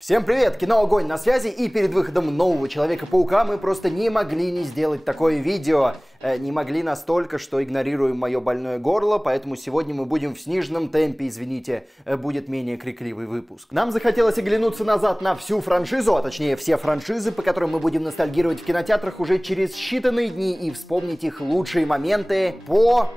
Всем привет! Кино Огонь на связи и перед выходом нового Человека-паука мы просто не могли не сделать такое видео. Э, не могли настолько, что игнорируем мое больное горло, поэтому сегодня мы будем в сниженном темпе, извините, э, будет менее крикливый выпуск. Нам захотелось оглянуться назад на всю франшизу, а точнее все франшизы, по которым мы будем ностальгировать в кинотеатрах уже через считанные дни и вспомнить их лучшие моменты по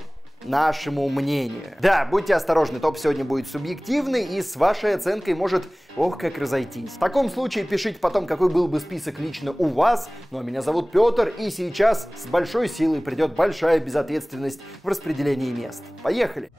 нашему мнению. Да, будьте осторожны, топ сегодня будет субъективный и с вашей оценкой может, ох, как разойтись. В таком случае пишите потом, какой был бы список лично у вас. Ну а меня зовут Петр, и сейчас с большой силой придет большая безответственность в распределении мест. Поехали!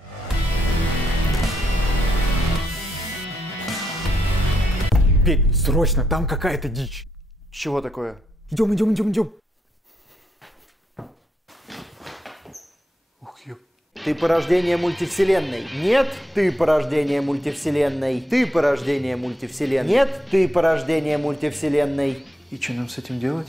Петь, срочно, там какая-то дичь. Чего такое? Идем, идем, идем, идем. Ты порождение мультивселенной. Нет, ты порождение мультивселенной. Ты порождение мультивселенной. Нет, ты порождение мультивселенной. И что нам с этим делать?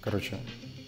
Короче,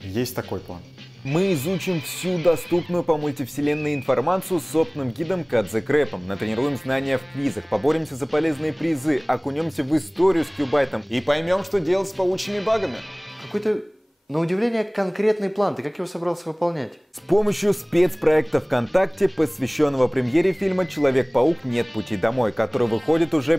есть такой план. Мы изучим всю доступную по мультивселенной информацию с опытным гидом Кадзе Крэпом, натренируем знания в квизах, поборемся за полезные призы, окунемся в историю с Кьюбайтом и поймем, что делать с паучьими багами. Какой-то, на удивление, конкретный план. Ты как его собрался выполнять? С помощью спецпроекта ВКонтакте, посвященного премьере фильма «Человек-паук. Нет пути домой», который выходит уже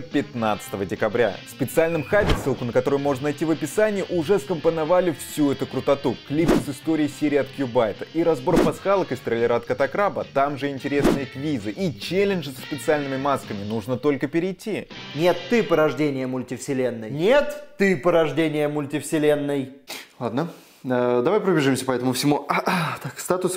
15 декабря. В специальном хабе, ссылку на который можно найти в описании, уже скомпоновали всю эту крутоту. Клипы с историей серии от Кьюбайта и разбор пасхалок из трейлера от Катакраба, там же интересные квизы и челленджи со специальными масками. Нужно только перейти. Нет, ты порождение мультивселенной. Нет, ты порождение мультивселенной. Ладно, давай пробежимся по этому всему. А, а, так, статус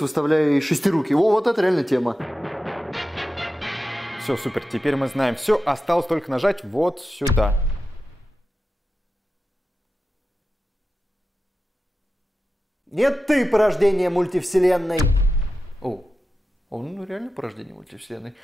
выставляю шестируки. О, вот это реально тема. Все, супер, теперь мы знаем все, осталось только нажать вот сюда. Нет, ты порождение мультивселенной. О, он ну, реально порождение мультивселенной.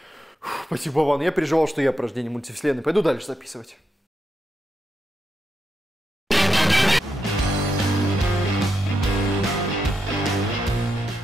Фух, Спасибо, Ван. Я переживал, что я порождение мультивселенной. Пойду дальше записывать.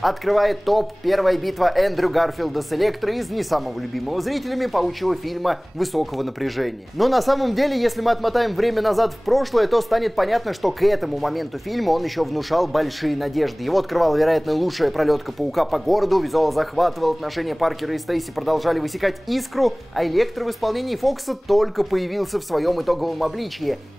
Открывает топ первая битва Эндрю Гарфилда с Электро из не самого любимого зрителями паучьего фильма высокого напряжения. Но на самом деле, если мы отмотаем время назад в прошлое, то станет понятно, что к этому моменту фильма он еще внушал большие надежды. Его открывала, вероятно, лучшая пролетка паука по городу, визуал захватывал, отношения Паркера и Стейси продолжали высекать искру, а Электро в исполнении Фокса только появился в своем итоговом обличье.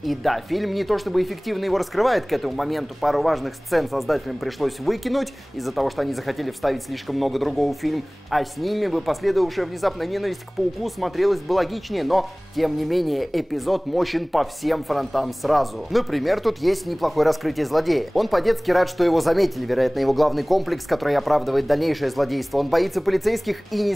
И да, фильм не то чтобы эффективно его раскрывает к этому моменту, пару важных сцен создателям пришлось выкинуть из-за того, что они захотели вставить слишком много другого в фильм, а с ними бы последовавшая внезапная ненависть к пауку смотрелась бы логичнее, но, тем не менее, эпизод мощен по всем фронтам сразу. Например, тут есть неплохое раскрытие злодея. Он по-детски рад, что его заметили, вероятно, его главный комплекс, который оправдывает дальнейшее злодейство. Он боится полицейских и не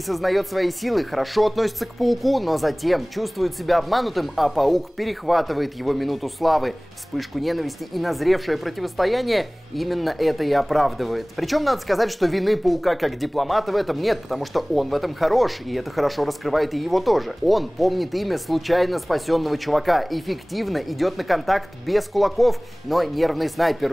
сознает своей силы, хорошо относится к пауку, но затем чувствует себя обманутым, а паук перехватывает его минуту славы, вспышку ненависти и назревшее противостояние именно это и оправдывает. Причем, надо сказать, что вины паука как дипломата в этом нет, потому что он в этом хорош, и это хорошо раскрывает и его тоже. Он помнит имя случайно спасенного чувака, эффективно идет на контакт без кулаков, но нервный снайпер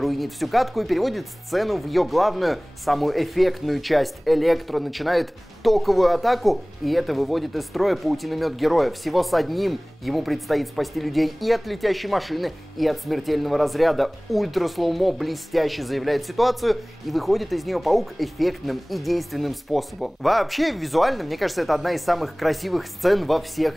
руинит всю катку и переводит сцену в ее главную, самую эффектную часть. Электро начинает токовую атаку, и это выводит из строя паутиномет героя. Всего с одним ему предстоит спасти людей и от летящей машины, и от смертельного разряда. Ультра slow-mo блестяще заявляет ситуацию, и выходит из нее паук эффектным и действенным способом. Вообще, визуально, мне кажется, это одна из самых красивых сцен во всех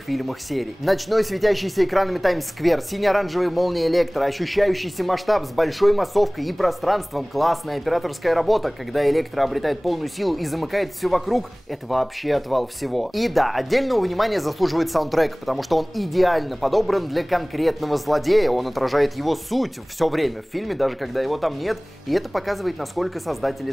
фильмах серии. Ночной светящийся экранами Таймс-сквер, сине-оранжевые молнии электро, ощущающийся масштаб с большой массовкой и пространством, классная операторская работа, когда электро обретает полную силу и замыкает все вокруг, это вообще отвал всего. И да, отдельного внимания заслуживает саундтрек, потому что он идеально подобран для конкретного злодея, он отражает его суть все время в фильме, даже когда его там нет, и это показывает, насколько создатели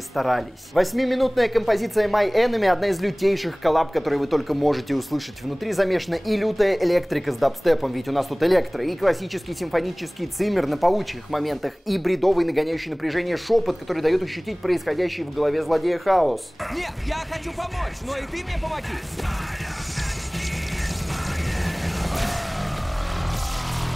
старались. Восьмиминутная композиция My Enemy одна из лютейших коллаб, которые вы только можете услышать. Внутри замешана и лютая электрика с дабстепом, ведь у нас тут электро, и классический симфонический циммер на паучьих моментах, и бредовый нагоняющий напряжение шепот, который дает ощутить происходящий в голове злодея хаос. Нет, я хочу помочь, но и ты мне помоги.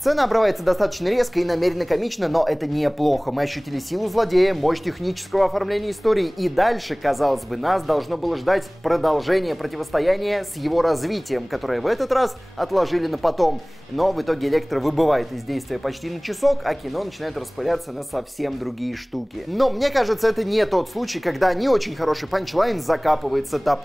Сцена обрывается достаточно резко и намеренно комично, но это неплохо. Мы ощутили силу злодея, мощь технического оформления истории, и дальше, казалось бы, нас должно было ждать продолжение противостояния с его развитием, которое в этот раз отложили на потом. Но в итоге Электро выбывает из действия почти на часок, а кино начинает распыляться на совсем другие штуки. Но мне кажется, это не тот случай, когда не очень хороший punchline закапывает setup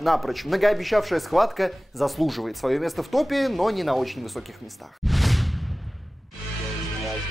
напрочь. Многообещавшая схватка заслуживает свое место в топе, но не на очень высоких местах.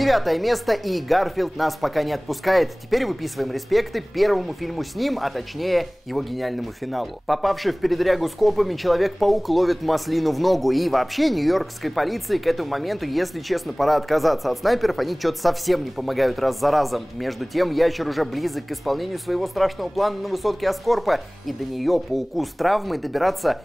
Девятое место, и Гарфилд нас пока не отпускает. Теперь выписываем респекты первому фильму с ним, а точнее его гениальному финалу. Попавший в передрягу с копами, Человек-паук ловит маслину в ногу. И вообще нью-йоркской полиции к этому моменту, если честно, пора отказаться от снайперов. Они что-то совсем не помогают раз за разом. Между тем, Ящер уже близок к исполнению своего страшного плана на высотке Аскорпа. И до нее пауку с травмой добираться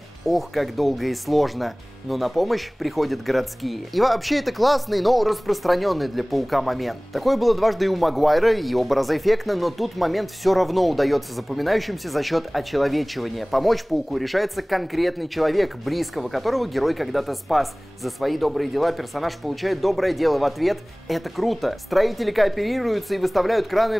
ох, как долго и сложно но на помощь приходят городские. И вообще это классный, но распространенный для Паука момент. Такое было дважды и у Магуайра, и оба раза эффектно, но тут момент все равно удается запоминающимся за счет очеловечивания. Помочь Пауку решается конкретный человек, близкого которого герой когда-то спас. За свои добрые дела персонаж получает доброе дело в ответ. Это круто. Строители кооперируются и выставляют краны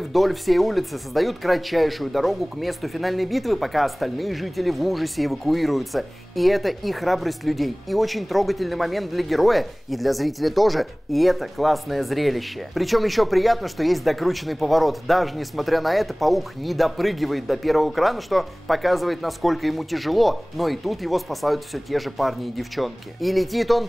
вдоль всей улицы, создают кратчайшую дорогу к месту финальной битвы, пока остальные жители в ужасе эвакуируются. И это и храбрость людей, и очень трогательный момент для героя, и для зрителя тоже. И это классное зрелище. Причем еще приятно, что есть докрученный поворот. Даже несмотря на это, паук не допрыгивает до первого крана, что показывает, насколько ему тяжело. Но и тут его спасают все те же парни и девчонки. И летит он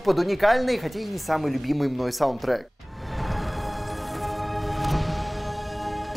под уникальный, хотя и не самый любимый мной саундтрек.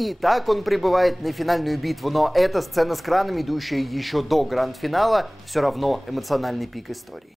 И так он прибывает на финальную битву, но эта сцена с кранами, идущая еще до гранд-финала, все равно эмоциональный пик истории.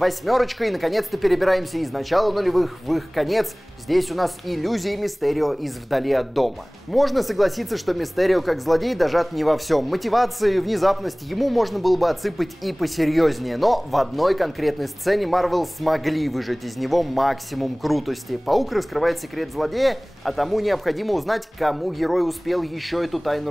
Восьмерочка, и наконец-то перебираемся из начала нулевых в их конец. Здесь у нас иллюзия Мистерио из «Вдали от дома». Можно согласиться, что Мистерио как злодей дожат не во всем. Мотивации, внезапность ему можно было бы отсыпать и посерьезнее, но в одной конкретной сцене Марвел смогли выжать из него максимум крутости. Паук раскрывает секрет злодея, а тому необходимо узнать, кому герой успел еще эту тайну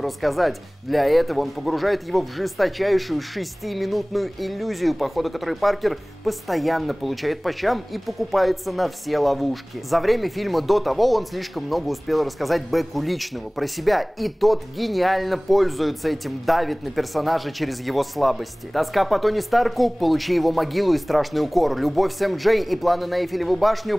рассказать. Для этого он погружает его в жесточайшую шестиминутную иллюзию, по ходу которой Паркер постоянно получает по щам и покупается на все ловушки. За время фильма до того он слишком много успел рассказать Беку личного про себя, и тот гениально пользуется этим, давит на персонажа через его слабости. Тоска по Тони Старку, получи его могилу и страшный укор. Любовь Сэм Джей и планы на Эйфелеву башню,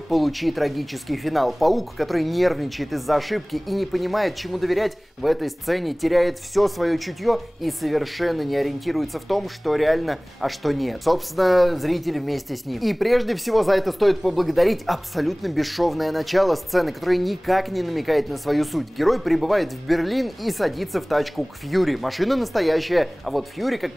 получи трагический финал. Паук, который нервничает из-за ошибки и не понимает, чему доверять, в этой сцене теряет все свое чутье и совершенно не ориентируется в том, что реально, а что нет. Собственно, зритель вместе с ним. И прежде всего за это стоит поблагодарить абсолютно бесшовное начало сцены, которое никак не намекает на свою суть. Герой прибывает в Берлин и садится в тачку к Фьюри. Машина настоящая, а вот Фьюри, как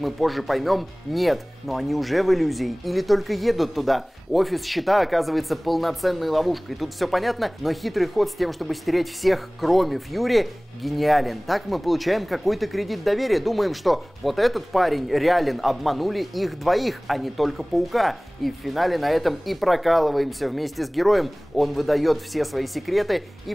мы позже поймем, нет. Но они уже в иллюзии или только едут туда. Офис щита оказывается полноценной ловушкой. Тут все понятно, но хитрый ход с тем, чтобы стереть всех, кроме Фьюри, гениален. Так мы получаем какой-то кредит доверия. Думаем, что вот этот парень реален, обманули их двоих, а не только Паука. И в финале на этом и прокалываемся вместе с героем. Он выдает все свои секреты и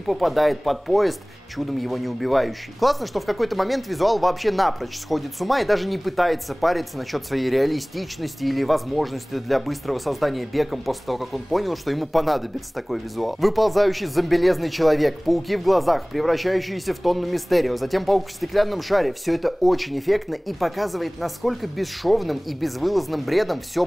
попадает под поезд, чудом его не убивающий. Классно, что в какой-то момент визуал вообще напрочь сходит с ума и даже не пытается париться насчет своей реалистичности или возможности для быстрого создания беком после того, как он понял, что ему понадобится такой визуал. Выползающий зомбелезный человек пауки в глазах, превращающиеся в тонну мистерио, затем паук в стеклянном шаре. Все это очень эффектно и показывает, насколько бесшовным и безвылазным бредом все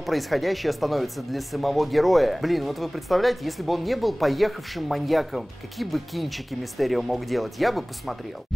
происходящее становится для самого героя. Блин, вот вы представляете, если бы он не был поехавшим маньяком, какие бы кинчики Мистерио мог делать, я бы посмотрел.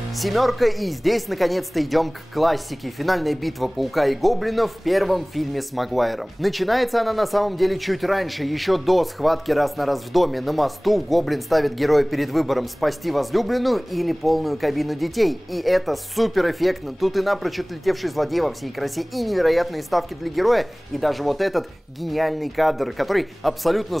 Семерка, и здесь наконец-то идем к классике. Финальная битва Паука и Гоблинов в первом фильме с Магуайром. Начинается она на самом деле чуть раньше, еще до схватки раз на раз в доме. На мосту Гоблин ставит героя перед выбором спасти возлюбленную или полную кабину детей. И это супер эффектно. Тут и напрочь отлетевший злодей во всей красе, и невероятные ставки для героя, и даже вот этот гениальный кадр, который абсолютно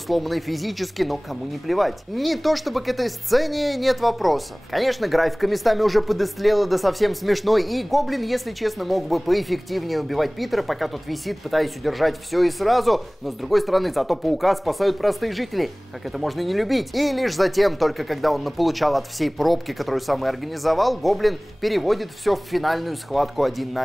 сломанный физически, но кому не плевать. Не то чтобы к этой сцене нет вопросов. Конечно, графика местами уже подостлела до совсем смешной, и Гоблин, если честно, мог бы поэффективнее убивать Питера, пока тот висит, пытаясь удержать все и сразу, но с другой стороны, зато Паука спасают простые жители, как это можно не любить. И лишь затем, только когда он наполучал от всей пробки, которую сам и организовал, Гоблин переводит все в финальную схватку один на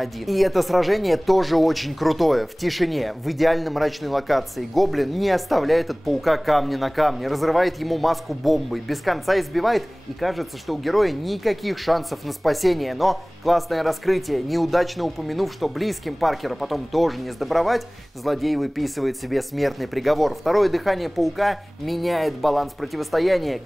один. И это сражение тоже очень крутое, в тишине, в идеально мрачной локации. Гоблин не оставляет от Паука камня на камне, разрывает ему маску бомбой, без конца избивает, и кажется, что у героя никаких шансов шансов на спасение, но классное раскрытие, неудачно упомянув, что близким Паркера потом тоже не сдобровать, злодей выписывает себе смертный приговор. Второе дыхание Паука меняет баланс противостояния.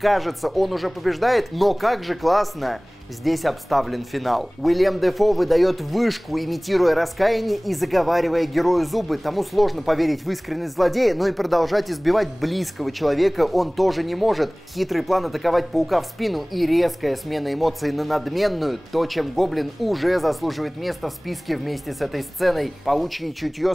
Кажется, он уже побеждает, но как же классно! здесь обставлен финал. Уильям Дефо выдает вышку, имитируя раскаяние и заговаривая герою зубы. Тому сложно поверить в искренность злодея, но и продолжать избивать близкого человека он тоже не может. Хитрый план атаковать паука в спину и резкая смена эмоций на надменную, то, чем Гоблин уже заслуживает места в списке вместе с этой сценой. Паучье чутье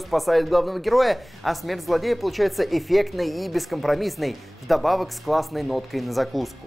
спасает главного героя, а смерть злодея получается эффектной и бескомпромиссной, вдобавок с классной ноткой на закуску.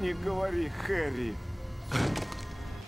Не говори, Хэри.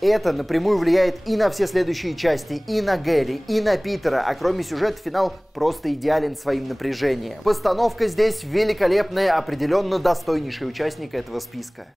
Это напрямую влияет и на все следующие части, и на Гэри, и на Питера, а кроме сюжета финал просто идеален своим напряжением. Постановка здесь великолепная, определенно достойнейший участник этого списка.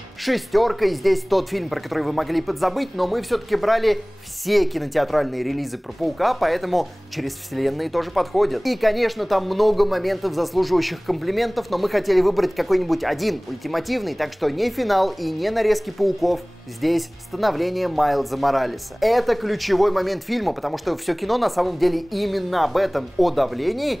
Шестерка, и здесь тот фильм, про который вы могли подзабыть, но мы все-таки брали все кинотеатральные релизы про Паука, поэтому через вселенные тоже подходят. И, конечно, там много моментов, заслуживающих комплиментов, но мы хотели выбрать какой-нибудь один ультимативный, так что не финал и не нарезки Пауков, здесь становление Майлза Моралеса. Это ключевой момент фильма, потому что все кино на самом деле именно об этом, о давлении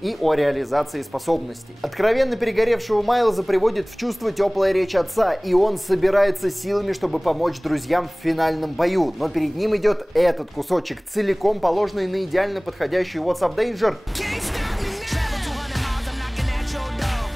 и о реализации способностей. Откровенно перегоревшего Майлза приводит в чувство теплая речь отца, и он с собирается силами, чтобы помочь друзьям в финальном бою, но перед ним идет этот кусочек, целиком положенный на идеально подходящий WhatsApp Danger.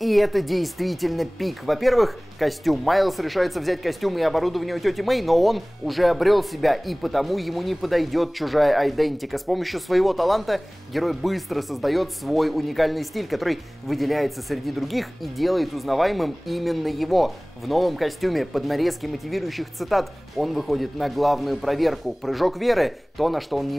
И это действительно пик. Во-первых, костюм. Майлз решается взять костюм и оборудование у тети Мэй, но он уже обрел себя, и потому ему не подойдет чужая айдентика. С помощью своего таланта герой быстро создает свой уникальный стиль, который выделяется среди других и делает узнаваемым именно его. В новом костюме под нарезки мотивирующих цитат он выходит на главную проверку. Прыжок веры, то, на что он не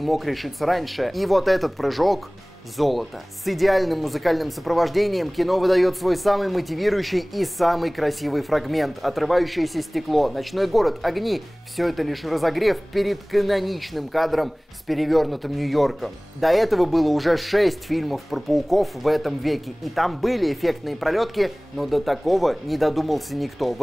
мог решиться раньше. И вот этот прыжок золото. С идеальным музыкальным сопровождением кино выдает свой самый мотивирующий и самый красивый фрагмент. Отрывающееся стекло, ночной город, огни. Все это лишь разогрев перед каноничным кадром с перевернутым Нью-Йорком. До этого было уже шесть фильмов про пауков в этом веке. И там были эффектные пролетки, но до такого не додумался никто. В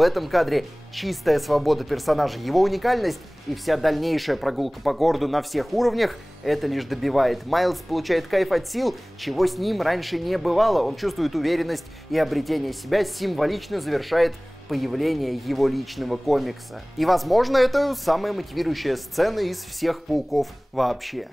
этом кадре чистая свобода персонажа, его уникальность и вся дальнейшая прогулка по городу на всех уровнях это лишь добивает. Майлз получает кайф от сил, чего с ним раньше не бывало. Он чувствует уверенность и обретение себя символично завершает появление его личного комикса. И, возможно, это самая мотивирующая сцена из всех пауков вообще.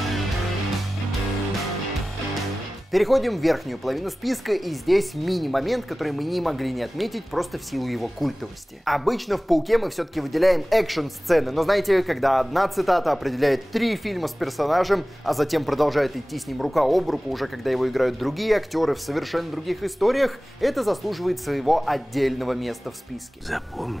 Переходим в верхнюю половину списка, и здесь мини-момент, который мы не могли не отметить просто в силу его культовости. Обычно в «Пауке» мы все-таки выделяем экшн-сцены, но знаете, когда одна цитата определяет три фильма с персонажем, а затем продолжает идти с ним рука об руку, уже когда его играют другие актеры в совершенно других историях, это заслуживает своего отдельного места в списке. Запомни,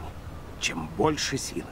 чем больше силы,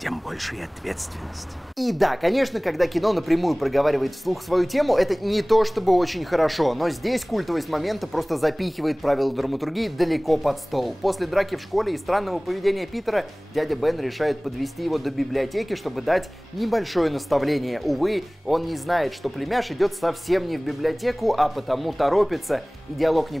тем больше и ответственность. И да, конечно, когда кино напрямую проговаривает вслух свою тему, это не то чтобы очень хорошо, но здесь культовость момента просто запихивает правила драматургии далеко под стол. После драки в школе и странного поведения Питера, дядя Бен решает подвести его до библиотеки, чтобы дать небольшое наставление. Увы, он не знает, что племяш идет совсем не в библиотеку, а потому торопится, и диалог не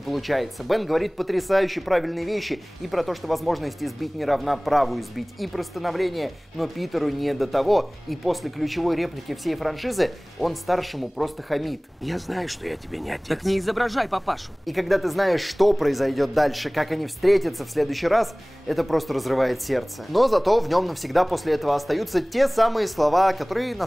получается. Бен говорит потрясающе правильные вещи и про то, что возможность избить не равна праву избить, и про становление, но Питеру не до того, и после ключевой реплики всей франшизы он старшему просто хамит. Я знаю, что я тебе не отец. Так не изображай папашу. И когда ты знаешь, что произойдет дальше, как они встретятся в следующий раз, это просто разрывает сердце. Но зато в нем навсегда после этого остаются те самые слова, которые на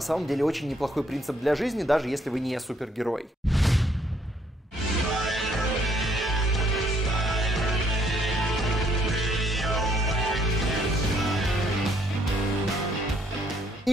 самом деле очень неплохой принцип для жизни, даже если вы не супергерой.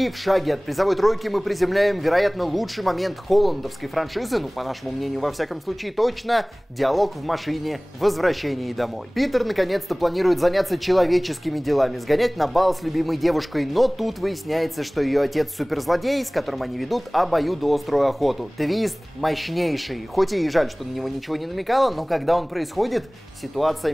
В шаге от призовой тройки мы приземляем, вероятно, лучший момент холландовской франшизы, ну, по нашему мнению, во всяком случае, точно, диалог в машине, возвращение домой. Питер наконец-то планирует заняться человеческими делами, сгонять на бал с любимой девушкой, но тут выясняется, что ее отец суперзлодей, с которым они ведут обоюдоострую охоту. Твист мощнейший, хоть и жаль, что на него ничего не намекало, но когда он происходит, ситуация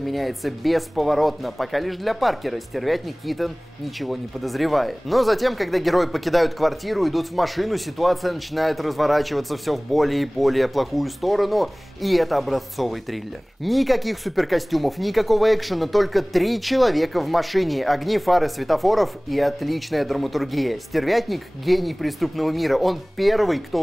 меняется бесповоротно, пока лишь для Паркера стервятник Китон ничего не подозревает. Но затем, когда герои покидают квартиру, идут в машину, ситуация начинает разворачиваться все в более и более плохую сторону, и это образцовый триллер. Никаких суперкостюмов, никакого экшена, только три человека в машине, огни, фары, светофоров и отличная драматургия. Стервятник — гений преступного мира, он первый, кто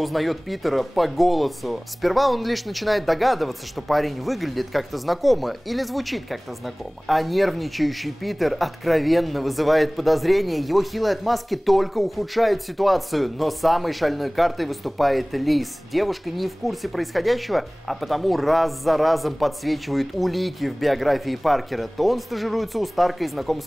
узнает Питера по голосу. Сперва он лишь начинает догадываться, что парень выглядит как-то знакомо или звучит как-то знакомо. А нервничающий Питер откровенно вызывает подозрение, его хилые отмазки только ухудшают ситуацию, но самой шальной картой выступает Лиз. Девушка не в курсе происходящего, а потому раз за разом подсвечивает улики в биографии Паркера. То он стажируется у Старка и знаком с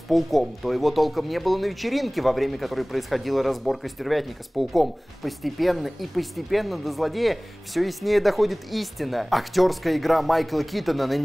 Пауком, то его толком не было на вечеринке, во время которой происходила разборка стервятника с Пауком. Постепенно и постепенно до злодея все яснее доходит истина. Актерская игра Майкла Китона на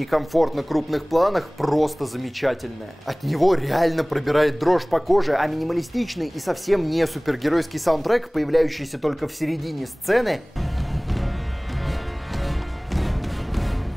некомфортно крупных планах просто замечательная. От него реально пробирает дрожь по коже, а минималистичный и совсем не супергеройский саундтрек, появляющийся только в середине сцены,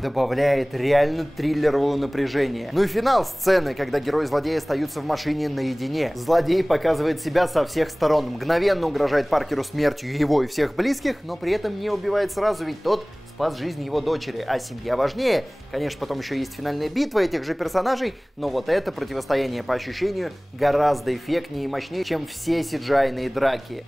добавляет реально триллерового напряжения. Ну и финал сцены, когда герой злодея остаются в машине наедине. Злодей показывает себя со всех сторон, мгновенно угрожает Паркеру смертью его и всех близких, но при этом не убивает сразу, ведь тот спас жизнь его дочери, а семья важнее. Конечно, потом еще есть финальная битва этих же персонажей, но вот это противостояние по ощущению гораздо эффектнее и мощнее, чем все сиджайные драки.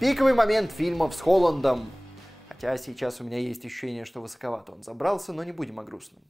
Пиковый момент фильмов с Холландом. Хотя сейчас у меня есть ощущение, что высоковато он забрался, но не будем о грустном.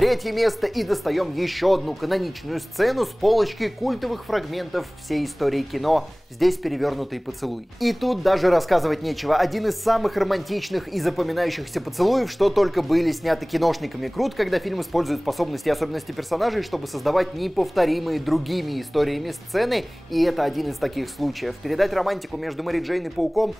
Третье место и достаем еще одну каноничную сцену с полочки культовых фрагментов всей истории кино. Здесь перевернутый поцелуй. И тут даже рассказывать нечего. Один из самых романтичных и запоминающихся поцелуев, что только были сняты киношниками. Крут, когда фильм использует способности и особенности персонажей, чтобы создавать неповторимые другими историями сцены. И это один из таких случаев. Передать романтику между Мэри Джейн и Пауком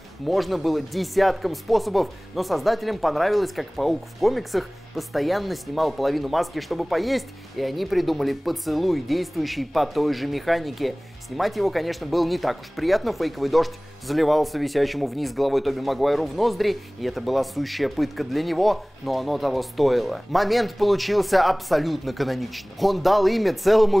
можно было десятком способов, но создателям понравилось, как Паук в комиксах постоянно снимал половину маски, чтобы поесть, и они придумали поцелуй, действующий по той же механике. Снимать его, конечно, было не так уж приятно, фейковый дождь заливался висящему вниз головой Тоби Магуайру в ноздри, и это была сущая пытка для него, но оно того стоило. Момент получился абсолютно каноничным. Он дал имя целому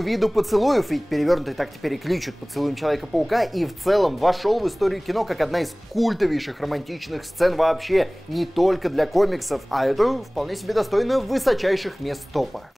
виду поцелуев, ведь перевернутый так теперь и кличут поцелуем Человека-паука, и в целом вошел в историю кино как одна из культовейших романтичных сцен вообще, не только для комиксов, а это вполне себе достойно высочайших мест топа.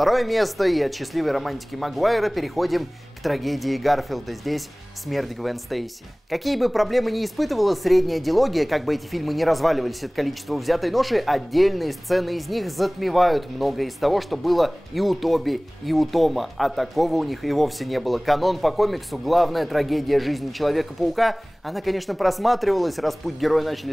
Второе место, и от счастливой романтики Магуайра переходим к трагедии Гарфилда. Здесь смерть Гвен Стейси. Какие бы проблемы ни испытывала средняя дилогия, как бы эти фильмы не разваливались от количества взятой ноши, отдельные сцены из них затмевают многое из того, что было и у Тоби, и у Тома, а такого у них и вовсе не было. Канон по комиксу, главная трагедия жизни Человека-паука, Она, конечно, просматривалась, раз путь героя начали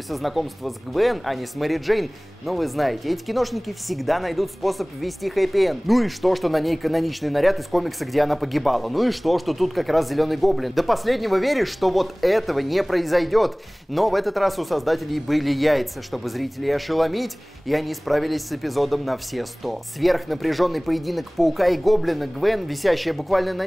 со знакомства с Гвен, а не с Мэри Джейн, но вы знаете, эти киношники всегда найдут способ ввести happy end. Ну и что, что на ней каноничный наряд из комикса, где она погибала? Ну и что, что тут как раз зеленый гоблин? До последнего веришь, что вот этого не произойдет. Но в этот раз у создателей были яйца, чтобы зрителей ошеломить, и они справились с эпизодом на все сто. Сверхнапряженный поединок паука и гоблина, Гвен, висящая буквально на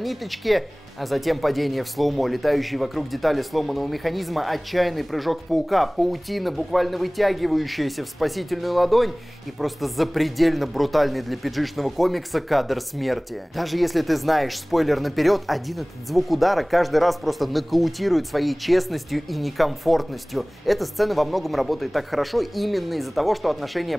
ниточке, а затем падение в slow-mo, летающие вокруг детали сломанного механизма, отчаянный прыжок паука, паутина, буквально вытягивающаяся в спасительную ладонь и просто запредельно брутальный для пиджишного комикса кадр смерти. Даже если ты знаешь спойлер наперед, один этот звук удара каждый раз просто нокаутирует своей честностью и некомфортностью. Эта сцена во многом работает так хорошо именно из-за того, что отношения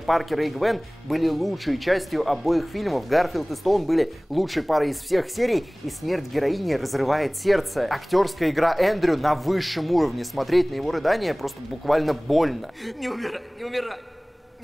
Паркера и Гвен были лучшей частью обоих фильмов. Гарфилд и Стоун были лучшей парой из всех серий, и смерть героини разрывает сердце. Актерская игра Эндрю на высшем уровне. Смотреть на его рыдание просто буквально больно. Не умирай, не умирай.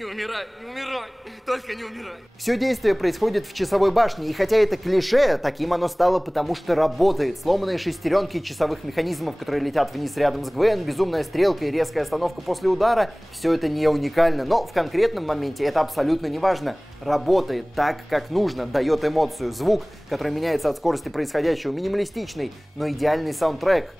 Не умирай, не умирай, только не умирай. Все действие происходит в часовой башне, и хотя это клише, таким оно стало потому что работает. Сломанные шестеренки часовых механизмов, которые летят вниз рядом с Гвен, безумная стрелка и резкая остановка после удара, все это не уникально, но в конкретном моменте это абсолютно не важно. Работает так, как нужно, дает эмоцию, звук, который меняется от скорости происходящего, минималистичный, но идеальный саундтрек.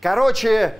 Короче,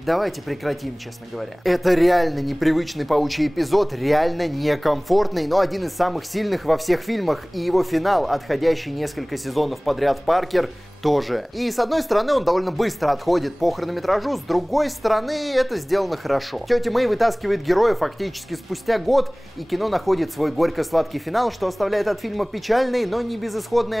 давайте прекратим, честно говоря. Это реально непривычный паучий эпизод, реально некомфортный, но один из самых сильных во всех фильмах. И его финал, отходящий несколько сезонов подряд Паркер, тоже. И с одной стороны он довольно быстро отходит по хронометражу, с другой стороны это сделано хорошо. Тетя Мэй вытаскивает героя фактически спустя год, и кино находит свой горько-сладкий финал, что оставляет от фильма печальные, но не безысходные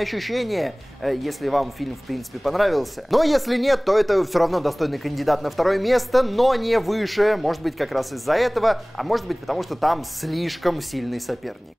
ощущения, э, если вам фильм в принципе понравился. Но если нет, то это все равно достойный кандидат на второе место, но не выше, может быть как раз из-за этого, а может быть потому что там слишком сильный соперник.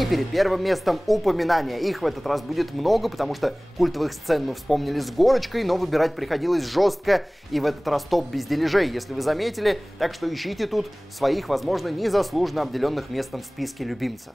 И перед первым местом упоминания. Их в этот раз будет много, потому что культовых сцен мы вспомнили с горочкой, но выбирать приходилось жестко. И в этот раз топ без дележей, если вы заметили. Так что ищите тут своих, возможно, незаслуженно обделенных местом в списке любимцев.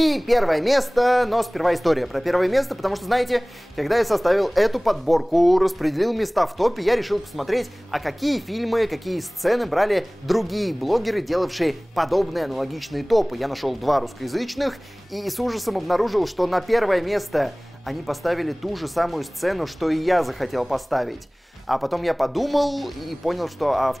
И первое место, но сперва история про первое место, потому что, знаете, когда я составил эту подборку, распределил места в топе, я решил посмотреть, а какие фильмы, какие сцены брали другие блогеры, делавшие подобные аналогичные топы. Я нашел два русскоязычных и с ужасом обнаружил, что на первое место они поставили ту же самую сцену, что и я захотел поставить. А потом я подумал и понял, что а в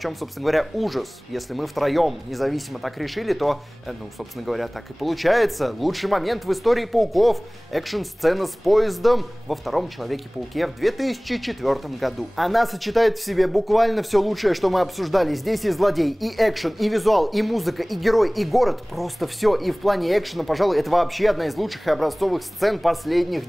чем, собственно говоря, ужас. Если мы втроем независимо так решили, то, э, ну, собственно говоря, так и получается. Лучший момент в истории пауков. Экшн-сцена с поездом во втором Человеке-пауке в 2004 году. Она сочетает в себе буквально все лучшее, что мы обсуждали. Здесь и злодей, и экшен, и визуал, и музыка, и герой, и город. Просто все. И в плане экшена, пожалуй, это вообще одна из лучших и образцовых сцен последних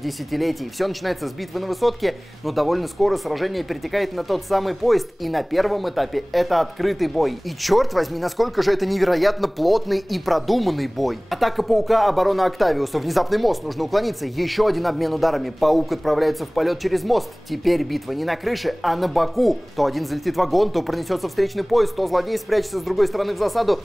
десятилетий. Все начинается с битвы на высотке, но довольно скоро сражение перетекает на тот самый поезд, и на первом этапе это открытый бой. И черт возьми, насколько же это невероятно плотный и продуманный бой. Атака паука, оборона Октавиуса, внезапный мост, нужно уклониться, еще один обмен ударами, паук отправляется в полет через мост. Теперь битва не на крыше, а на боку. То один залетит вагон, то пронесется встречный поезд, то злодей спрячется с другой стороны в засаду.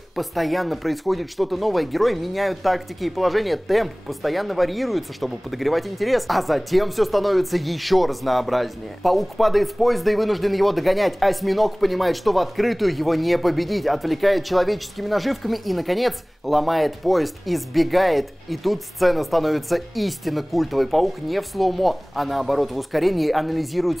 Постоянно происходит что-то новое, герои меняют тактики и положение, темп постоянно варьируется, чтобы подогревать интерес, а затем все становится еще разнообразнее. Паук падает с поезда и вынужден его догонять. Осьминог понимает, что в открытую его не победить, отвлекает человеческими наживками и, наконец, ломает поезд. избегает. И тут сцена становится истинно культовой. Паук не в слоумо, а наоборот в ускорении анализирует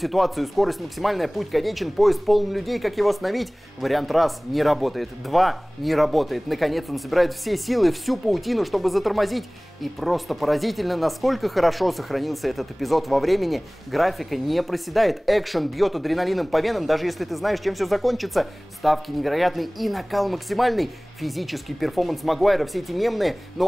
ситуацию. Скорость максимальная, путь конечен, поезд полон людей. Как его остановить? Вариант раз не работает. Два не работает. Наконец он собирает все силы, всю паутину, чтобы затормозить. И просто поразительно, насколько хорошо сохранился этот эпизод во времени. Графика не проседает, экшен бьет адреналином по венам, даже если ты знаешь, чем все закончится. Ставки невероятные и накал максимальный. Физический перформанс Магуайра, все эти мемные, но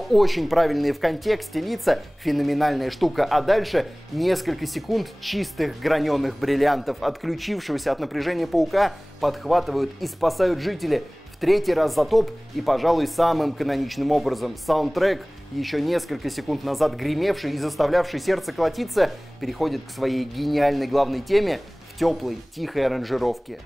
очень правильные в контексте лица, феноменальная штука. А дальше несколько секунд чистых граненых бриллиантов, отключившегося от напряжения паука, подхватывают и спасают жители. Третий раз за топ и, пожалуй, самым каноничным образом саундтрек, еще несколько секунд назад гремевший и заставлявший сердце колотиться, переходит к своей гениальной главной теме в теплой, тихой аранжировке.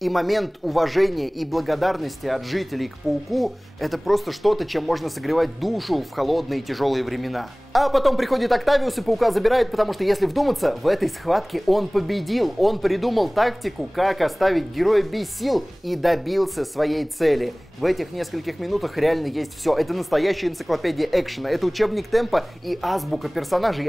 И момент уважения и благодарности от жителей к пауку – это просто что-то, чем можно согревать душу в холодные тяжелые времена. А потом приходит Октавиус и паука забирает, потому что, если вдуматься, в этой схватке он победил. Он придумал тактику, как оставить героя без сил и добился своей цели. В этих нескольких минутах реально есть все. Это настоящая энциклопедия экшена. Это учебник темпа и азбука персонажей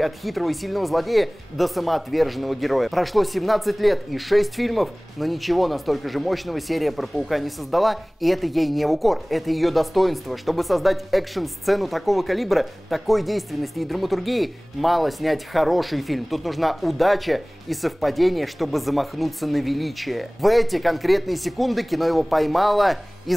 от хитрого и сильного злодея до самоотверженного героя. Прошло 17 лет и 6 фильмов, но ничего настолько же мощного серия про паука не создала, и это ей не в укор, это ее достоинство. Чтобы создать экшн-сцену такого калибра, такой действенности и драматургии мало снять хороший фильм. Тут нужна удача и совпадение, чтобы замахнуться на величие. В эти конкретные секунды кино его поймало и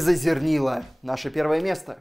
зазернило. Наше первое место.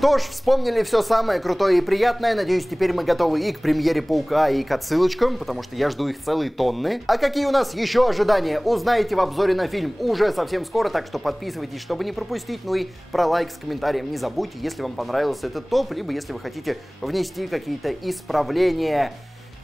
Что ж, вспомнили все самое крутое и приятное. Надеюсь, теперь мы готовы и к премьере Паука, и к отсылочкам, потому что я жду их целые тонны. А какие у нас еще ожидания, узнаете в обзоре на фильм уже совсем скоро, так что подписывайтесь, чтобы не пропустить. Ну и про лайк с комментарием не забудьте, если вам понравился этот топ, либо если вы хотите внести какие-то исправления.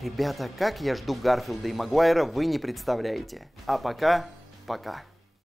Ребята, как я жду Гарфилда и Магуайра, вы не представляете. А пока, пока.